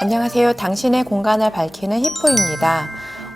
안녕하세요. 당신의 공간을 밝히는 히포입니다.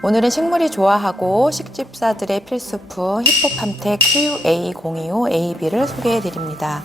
오늘은 식물이 좋아하고 식집사들의 필수품 히포팜텍 QA025AB를 소개해 드립니다.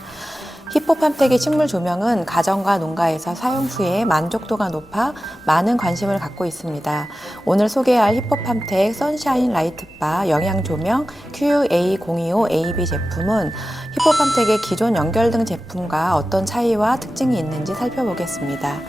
히포팜텍의 식물 조명은 가정과 농가에서 사용 후에 만족도가 높아 많은 관심을 갖고 있습니다. 오늘 소개할 히포팜텍 선샤인 라이트바 영양 조명 QA025AB 제품은 히포팜텍의 기존 연결등 제품과 어떤 차이와 특징이 있는지 살펴보겠습니다.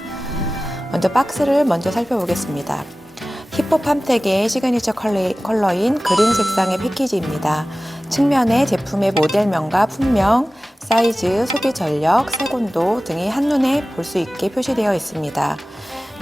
먼저 박스를 먼저 살펴보겠습니다. 히포팜텍의 시그니처 컬러- 컬러인 그린 색상의 패키지입니다. 측면에 제품의 모델명과 품명, 사이즈, 소비 전력, 세곤도 등이 한눈에 볼 수 있게 표시되어 있습니다.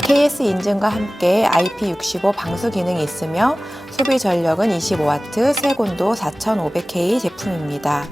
KS 인증과 함께 IP65 방수 기능이 있으며 소비 전력은 25W, 세곤도 4500K 제품입니다.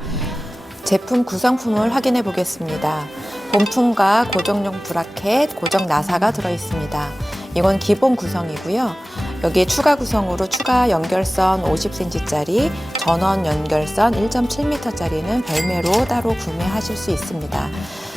제품 구성품을 확인해 보겠습니다. 본품과 고정용 브라켓, 고정 나사가 들어 있습니다. 이건 기본 구성이고요. 여기에 추가 구성으로 추가 연결선 50cm짜리, 전원 연결선 1.7m짜리는 별매로 따로 구매하실 수 있습니다.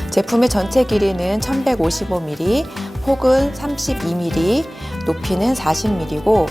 제품의 전체 길이는 1155mm, 폭은 32mm, 높이는 40mm고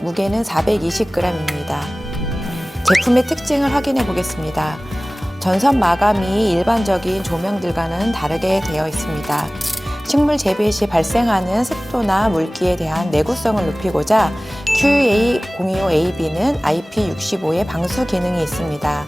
무게는 420g입니다. 제품의 특징을 확인해 보겠습니다. 전선 마감이 일반적인 조명들과는 다르게 되어 있습니다. 식물 재배 시 발생하는 습도나 물기에 대한 내구성을 높이고자 QA025AB는 IP65의 방수 기능이 있습니다.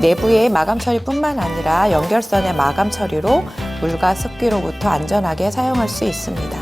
내부의 마감 처리뿐만 아니라 연결선의 마감 처리로 물과 습기로부터 안전하게 사용할 수 있습니다.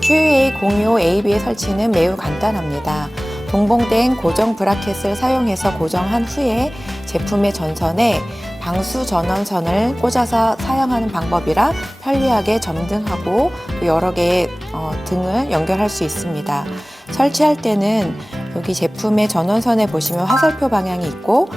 QA025AB의 설치는 매우 간단합니다. 동봉된 고정 브라켓을 사용해서 고정한 후에 제품의 전선에 방수 전원선을 꽂아서 사용하는 방법이라 편리하게 점등하고 또 여러 개의 어, 등을 연결할 수 있습니다. 설치할 때는 여기 제품의 전원선에 보시면 화살표 방향이 있고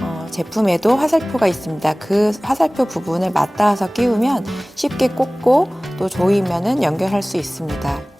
어, 제품에도 화살표가 있습니다. 그 화살표 부분을 맞닿아서 끼우면 쉽게 꽂고 또 조이면은 연결할 수 있습니다.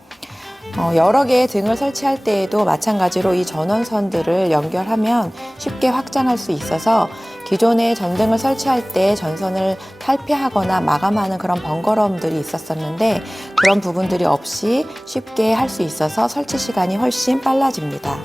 어, 여러 개의 등을 설치할 때에도 마찬가지로 이 전원선들을 연결하면 쉽게 확장할 수 있어서 기존의 전등을 설치할 때 전선을 탈피하거나 마감하는 그런 번거로움들이 있었었는데 그런 부분들이 없이 쉽게 할 수 있어서 설치 시간이 훨씬 빨라집니다.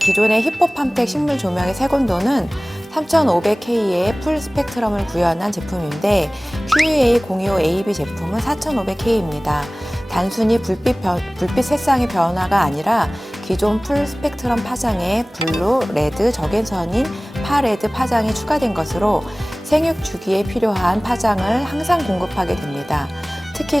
기존의 히포팜텍 식물 조명의 색온도는 3500K의 풀 스펙트럼을 구현한 제품인데 QA025AB 제품은 4500K입니다. 단순히 불빛, 변- 불빛 색상의 변화가 아니라 기존 풀 스펙트럼 파장에 블루, 레드, 적외선인 파레드 파장이 추가된 것으로 생육 주기에 필요한 파장을 항상 공급하게 됩니다. 특히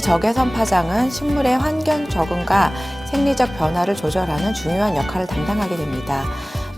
적외선 파장은 식물의 환경 적응과 생리적 변화를 조절하는 중요한 역할을 담당하게 됩니다.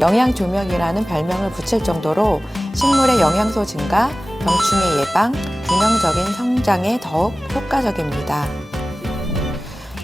영양 조명이라는 별명을 붙일 정도로 식물의 영양소 증가, 병충해 예방, 균형적인 성장에 더욱 효과적입니다.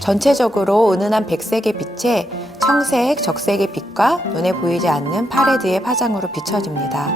전체적으로 은은한 백색의 빛에 청색, 적색의 빛과 눈에 보이지 않는 파레드의 파장으로 비춰집니다.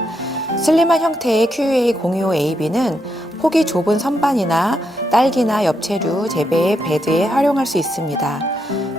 슬림한 형태의 QA025AB는 폭이 좁은 선반이나 딸기나 엽채류 재배의 베드에 활용할 수 있습니다.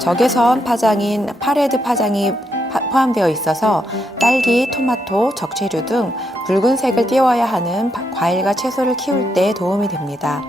적외선 파장인 파레드 파장이 파- 포함되어 있어서 딸기, 토마토, 적채류 등 붉은색을 띄워야 하는 파- 과일과 채소를 키울 때 도움이 됩니다.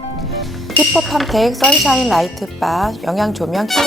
히퍼팜텍 선샤인 라이트바 영양 조명 QA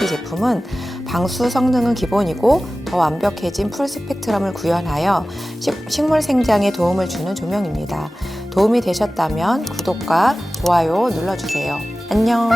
06AB 제품은 방수 성능은 기본이고 더 완벽해진 풀 스펙트럼을 구현하여 식- 식물 생장에 도움을 주는 조명입니다. 도움이 되셨다면 구독과 좋아요 눌러주세요. 안녕!